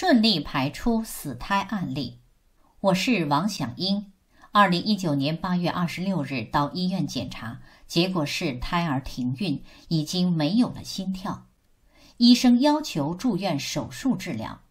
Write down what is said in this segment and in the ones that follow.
顺利排出死胎案例，我是王响英。二零一九年八月二十六日到医院检查，结果是胎儿停孕，已经没有了心跳。医生要求住院手术治疗。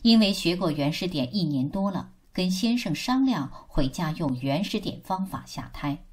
因为学过原始点一年多了，跟先生商量回家用原始点方法下胎。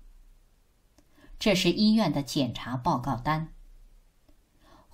这是医院的检查报告单。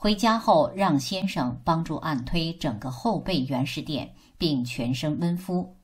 回家后，让先生帮助按推整个后背原始点，并全身温敷，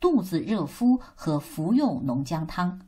肚子热敷和服用浓姜汤、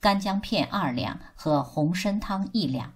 干姜片二两和红参汤一两。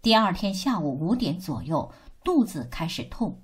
第二天下午五点左右，肚子开始痛，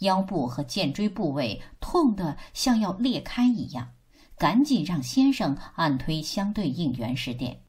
腰部和肩椎部位痛得像要裂开一样，赶紧让先生按推相对应原始点。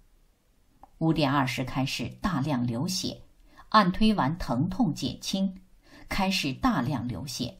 五点二十开始大量流血。按推完，疼痛减轻，开始大量流血。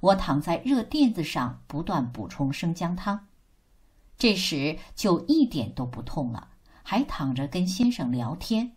我躺在热垫子上，不断补充生姜汤。这时就一点都不痛了，还躺着跟先生聊天。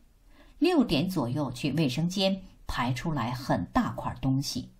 六点左右去卫生间排出来很大块东西。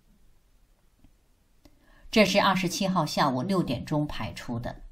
这是二十七号下午六点钟排出的。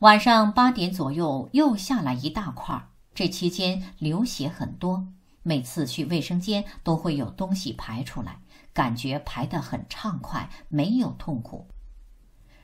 晚上八点左右又下来一大块。这期间流血很多，每次去卫生间都会有东西排出来，感觉排得很畅快，没有痛苦。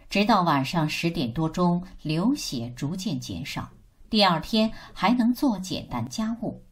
直到晚上十点多钟，流血逐渐减少，第二天还能做简单家务。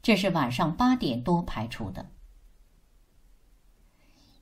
这是晚上八点多排出的。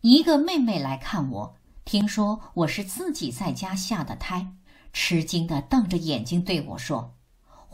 一个妹妹来看我，听说我是自己在家下的胎，吃惊的瞪着眼睛对我说。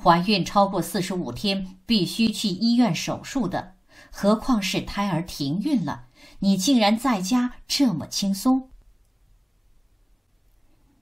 怀孕超过四十五天必须去医院手术的，何况是胎儿停孕了？你竟然在家这么轻松。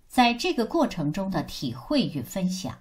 在这个过程中的体会与分享：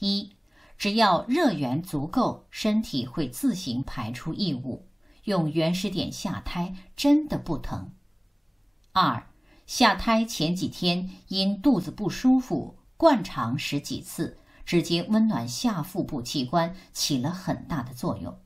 一，只要热源足够，身体会自行排出异物，用原始点下胎真的不疼。二，下胎前几天因肚子不舒服，灌肠十几次。直接温暖下腹部器官，起了很大的作用。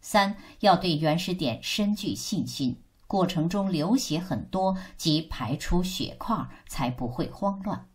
三要对原始点深具信心，过程中流血很多及排出血块，才不会慌乱。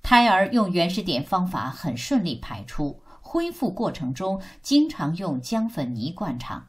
胎儿用原始点方法很顺利排出，恢复过程中经常用姜粉泥灌肠。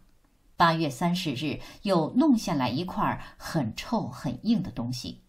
八月三十日又弄下来一块很臭很硬的东西。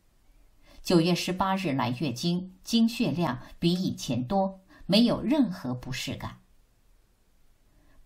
九月十八日来月经，经血量比以前多，没有任何不适感。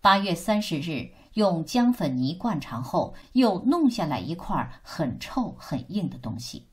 八月三十日用姜粉泥灌肠后，又弄下来一块很臭很硬的东西。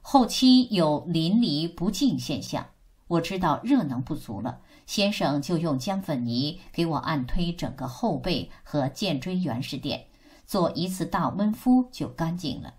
后期有淋漓不尽现象，我知道热能不足了，先生就用姜粉泥给我按推整个后背和肩椎原始点，做一次大温敷就干净了。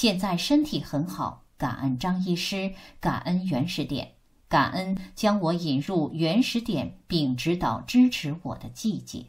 现在身体很好感恩张医师感恩原始点。感恩将我引入原始点并指导支持我的季节